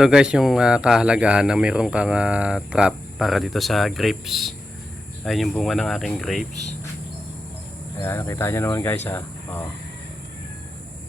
Ito guys yung ah, kahalagahan na mayroon kang ah, trap para dito sa grapes. Ayun yung bunga ng aking grapes. Ayan, nakita nyo naman guys ha. Oh.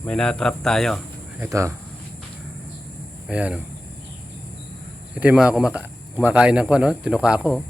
May na-trap tayo. Ito. Ayan oh. Ito yung mga kumaka kumakain ng ko, no? Tinuka ako. oh.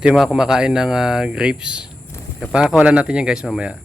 Ito yung mga kumakain ng ah, grapes. Pakakawalan natin yan guys mamaya.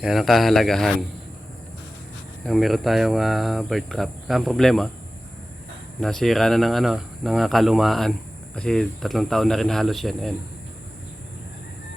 Ayan ang kahalagahan. Yung meron tayong ah, bird trap. Ang problema, nasira na ng ano, ng kalumaan. Kasi tatlong taon na rin halos yan. Ayan.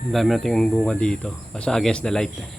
Ang dami nating bunga dito. Kasi against the light. eh.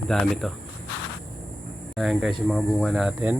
Ang dami to. Ayan guys yung mga bunga natin.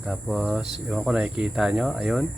Tapos, iwan ko nakikita nyo. Ayun.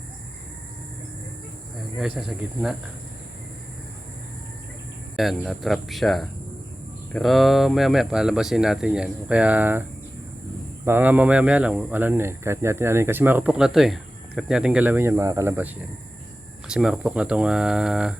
Ayan guys, nasa gitna. Ayan, na-trap siya. Pero maya maya palabasin natin yan. O kaya baka nga mamaya maya lang, wala na eh. Kahit natin ano. Kasi marupok na to eh. Kahit natin galawin yan, makakalabas yan. Kasi marupok na tong ah,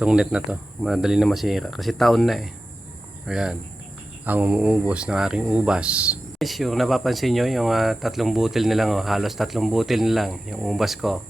tong net na to. Madali na masira. Kasi taon na eh. Ayan. Ang umuubos ng aking ubas. Guys, yung napapansin nyo, yung ah, tatlong butil na lang, oh, halos tatlong butil na lang, yung ubas ko.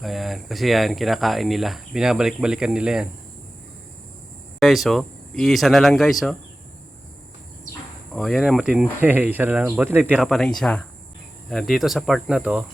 Ayan, kasi yan, kinakain nila. Binabalik-balikan nila yan. Guys, oh, iisa na lang guys, oh. Oh, yan ang matindi. isa na lang. Buti nagtira pa ng isa. Ayan, dito sa part na to,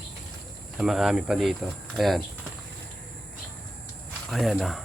na marami pa dito. Ayan. Ayan na.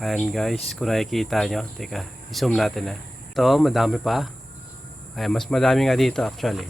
Ayan guys, kung nakikita nyo. Teka, i-zoom natin na. Ito, madami pa. Ayan, mas madami nga dito actually.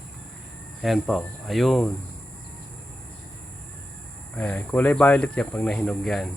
Ayan po. Ayun. Ayan, kulay violet yan pag nahinog yan.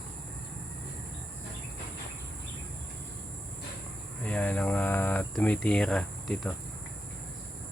Ayan ang ah, tumitira dito.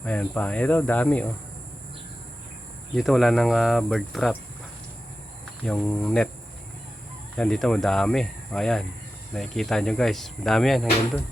Ayan pa. Ito, dami oh. Dito wala nang ah, bird trap. Yung net. Yan dito madami. Ayan. Nakikita nyo guys. Madami yan hanggang dun.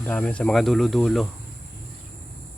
Madami sa mga dulo-dulo.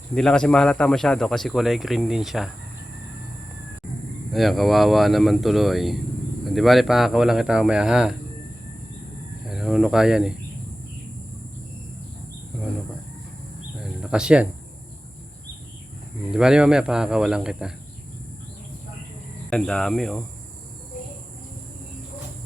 Hindi lang kasi mahalata masyado kasi kulay green din siya. Ayan, kawawa naman tuloy. Di ba, pakakawalan kita mamaya ha? Ayan, ano ka yan eh. Ano? Ayan, lakas yan. Hmm, Di ba, mamaya pakakawalan kita. Ang dami oh.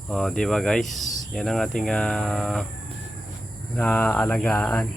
Oh, di ba guys? Yan ang ating ah, naaalagaan.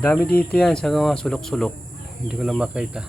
Dami dito yan sa mga sulok-sulok. Hindi ko lang makita.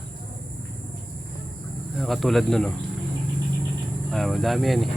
Ah, katulad nun oh. Ah, madami yan eh.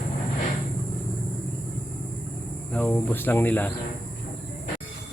Naubos lang nila.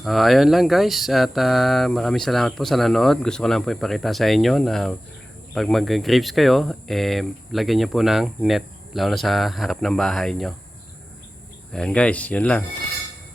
Ah, ayun lang guys at ah, maraming salamat po sa nanood. Gusto ko lang po ipakita sa inyo na pag mag-grapes kayo, eh, lagyan nyo po ng net lalo na sa harap ng bahay nyo. Ayan guys, yun lang.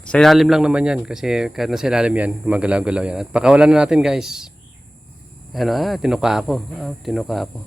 Sa ilalim lang naman yan kasi kahit nasa ilalim yan, gumagalaw-galaw yan. At pakawalan na natin guys. Ano, ah, tinuka ako. Ah, tinuka ako.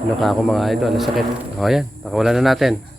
Tinuka ako mga idol, ang sakit. O yan, pakawalan na natin.